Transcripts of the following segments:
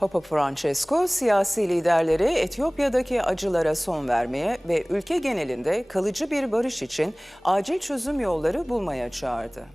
Papa Francesco siyasi liderleri Etiyopya'daki acılara son vermeye ve ülke genelinde kalıcı bir barış için acil çözüm yolları bulmaya çağırdı.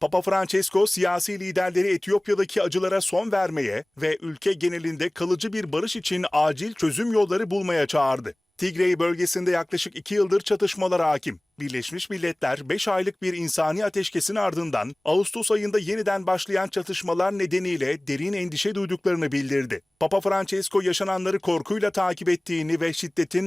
Papa Francesco siyasi liderleri Etiyopya'daki acılara son vermeye ve ülke genelinde kalıcı bir barış için acil çözüm yolları bulmaya çağırdı. Tigray bölgesinde yaklaşık iki yıldır çatışmalar hakim. Birleşmiş Milletler 5 aylık bir insani ateşkesin ardından Ağustos ayında yeniden başlayan çatışmalar nedeniyle derin endişe duyduklarını bildirdi. Papa Francesco yaşananları korkuyla takip ettiğini ve şiddetin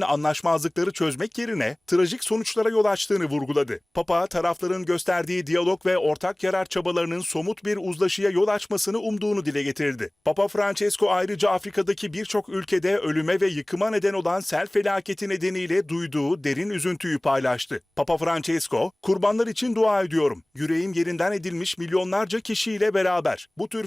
anlaşmazlıkları çözmek yerine trajik sonuçlara yol açtığını vurguladı. Papa tarafların gösterdiği diyalog ve ortak yarar çabalarının somut bir uzlaşıya yol açmasını umduğunu dile getirdi. Papa Francesco ayrıca Afrika'daki birçok ülkede ölüme ve yıkıma neden olan sel felaketi nedeniyle duyduğu derin üzüntüyü paylaştı. Papa Francesco, kurbanlar için dua ediyorum. Yüreğim yerinden edilmiş milyonlarca kişiyle beraber bu tür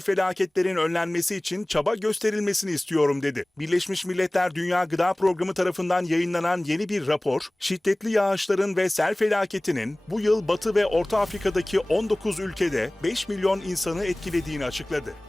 felaketlerin önlenmesi için çaba gösterilmesini istiyorum dedi. Birleşmiş Milletler Dünya Gıda Programı tarafından yayınlanan yeni bir rapor, şiddetli yağışların ve sel felaketinin bu yıl Batı ve Orta Afrika'daki 19 ülkede 5 milyon insanı etkilediğini açıkladı.